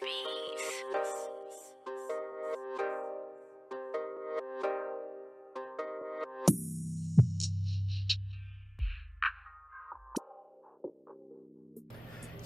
Peace.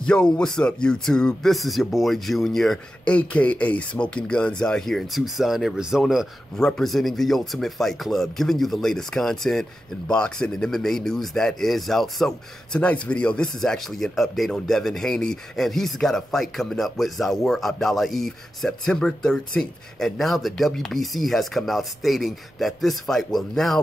Yo, what's up, YouTube? This is your boy Junior, aka Smoking Guns, out here in Tucson, Arizona, representing the Ultimate Fight Club, giving you the latest content in boxing and MMA news that is out. So, tonight's video, this is actually an update on Devin Haney, and he's got a fight coming up with Zaur Abdullaev September 13th. And now the WBC has come out stating that this fight will now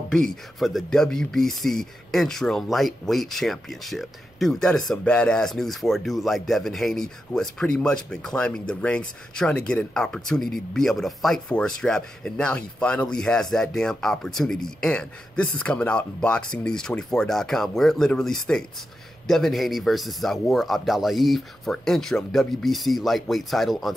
be for the WBC Interim Lightweight Championship. Dude, that is some badass news for a dude like Devin Haney, who has pretty much been climbing the ranks, trying to get an opportunity to be able to fight for a strap, and now he finally has that damn opportunity. And this is coming out in BoxingNews24.com, where it literally states, Devin Haney versus Zaur Abdullaev for interim WBC lightweight title on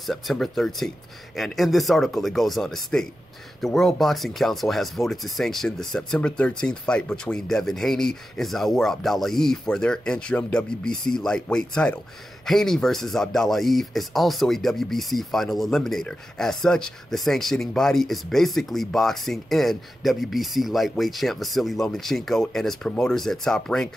September 13th. And in this article, it goes on to state, the World Boxing Council has voted to sanction the September 13th fight between Devin Haney and Zaur Abdullaev for their interim WBC lightweight title. Haney versus Abdullaev is also a WBC final eliminator. As such, the sanctioning body is basically boxing in WBC lightweight champ Vasily Lomachenko and his promoters at top rank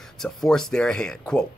to force their hand. Quote,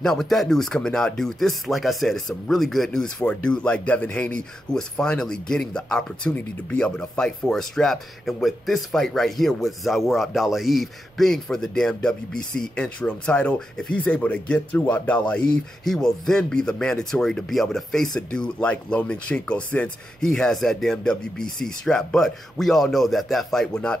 now, with that news coming out, dude, this, like I said, is some really good news for a dude like Devin Haney, who is finally getting the opportunity to be able to fight for a strap. And with this fight right here with Zaur Abdullaev being for the damn WBC interim title, if he's able to get through Abdullaev, he will then be the mandatory to be able to face a dude like Lomachenko since he has that damn WBC strap. But we all know that that fight will not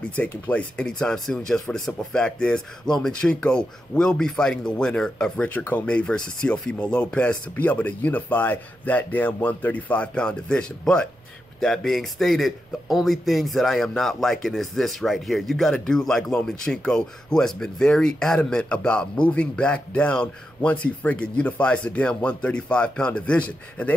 be taking place anytime soon, just for the simple fact is Lomachenko will be fighting the winner of Richard Commey May versus Teofimo Lopez to be able to unify that damn 135 pound division. But with that being stated, the only things that I am not liking is this right here. You got a dude like Lomachenko who has been very adamant about moving back down once he friggin' unifies the damn 135 pound division. And they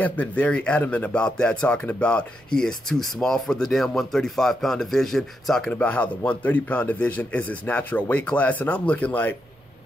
have been very adamant about that, talking about he is too small for the damn 135 pound division, talking about how the 130 pound division is his natural weight class. And I'm looking like,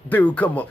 dude, come on.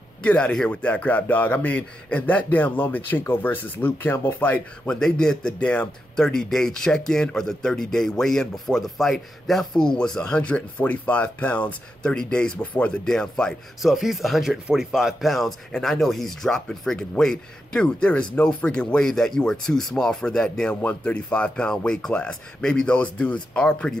Get out of here with that crap, dog. I mean, and that damn Lomachenko versus Luke Campbell fight, when they did the damn 30 day check in or the 30 day weigh in before the fight, that fool was 145 pounds 30 days before the damn fight. So if he's 145 pounds and I know he's dropping friggin' weight, dude, there is no friggin' way that you are too small for that damn 135 pound weight class. Maybe those dudes are pretty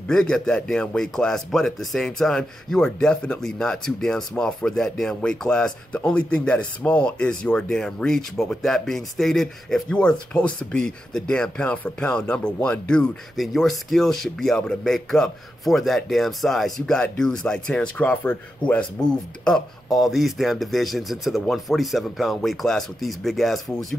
big at that damn weight class, but at the same time, you are definitely not too damn small for that damn weight class. The only thing that is small is your damn reach. But with that being stated, if you are supposed to be the damn pound for pound, pound number one dude, then your skills should be able to make up for that damn size. You got dudes like Terrence Crawford who has moved up all these damn divisions into the 147 pound weight class with these big ass fools. You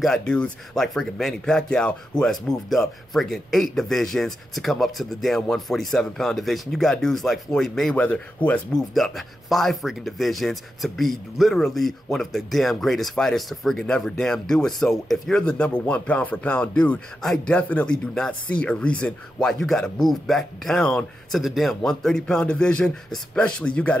got dudes like friggin' Manny Pacquiao who has moved up friggin' eight divisions to come up to the damn 147 pound division. You got dudes like Floyd Mayweather who has moved up five friggin' divisions to be literally one of the damn greatest fighters to friggin' ever damn do it. So if you're the number one pound for pound dude, I definitely do not see a reason why you got to move back down to the damn 130 pound division, especially you got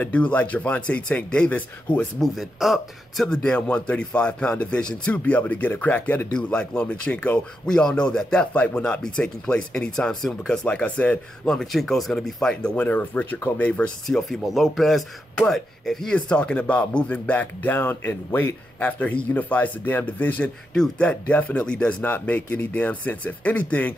a dude like Gervonta Tank Davis who is moving up to the damn 135 pound division to be able to get a crack at a dude like Lomachenko. We all know that that fight will not be taking place anytime soon because, like I said, Lomachenko is going to be fighting the winner of Richard Commey versus Teofimo Lopez. But if he is talking about moving back down in weight after he unifies the damn division, dude, that definitely does not make any damn sense. If anything,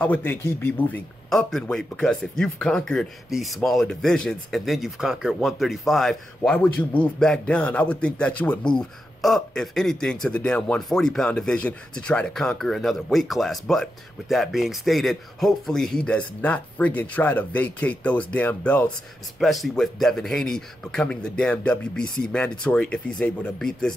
I would think he'd be moving up in weight because if you've conquered these smaller divisions and then you've conquered 135, why would you move back down? I would think that you would move up, if anything, to the damn 140 pound division to try to conquer another weight class. But with that being stated, hopefully he does not friggin' try to vacate those damn belts, especially with Devin Haney becoming the damn WBC mandatory if he's able to beat this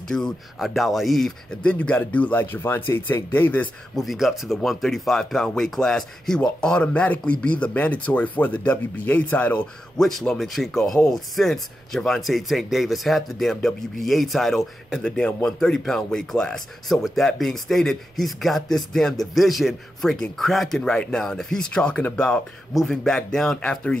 dude, Abdullaev. And then you got a dude like Gervonta Tank Davis moving up to the 135 pound weight class. He will automatically be the mandatory for the WBA title, which Lomachenko holds since Gervonta Tank Davis had the damn WBA title and the damn 130 pound weight class. So with that being stated, he's got this damn division freaking cracking right now. And if he's talking about moving back down after he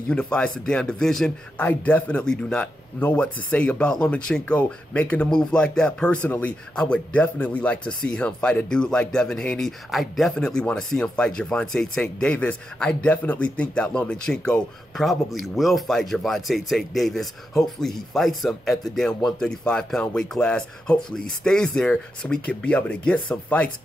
unifies the damn division, I definitely do not know what to say about Lomachenko making a move like that. Personally, I would definitely like to see him fight a dude like Devin Haney. I definitely want to see him fight Gervonta Tank Davis. I definitely think that Lomachenko probably will fight Gervonta Tank Davis. Hopefully he fights him at the damn 135 pound weight class. Hopefully he stays there so we can be able to get some fights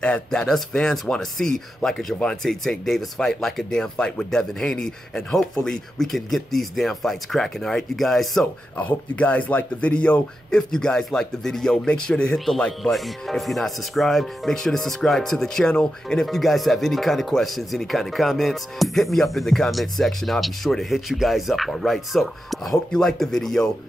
at, that us fans want to see, like a Gervonta Tank Davis fight, like a damn fight with Devin Haney. And hopefully we can get these damn fights cracking. All right, you guys. So I hope you guys like the video. If you guys like the video, make sure to hit the like button. If you're not subscribed, make sure to subscribe to the channel. And if you guys have any kind of questions, any kind of comments, hit me up in the comment section. I'll be sure to hit you guys up. All right. So I hope you like the video.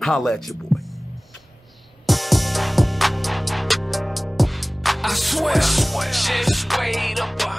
Holla at your boy. I swear, just wait up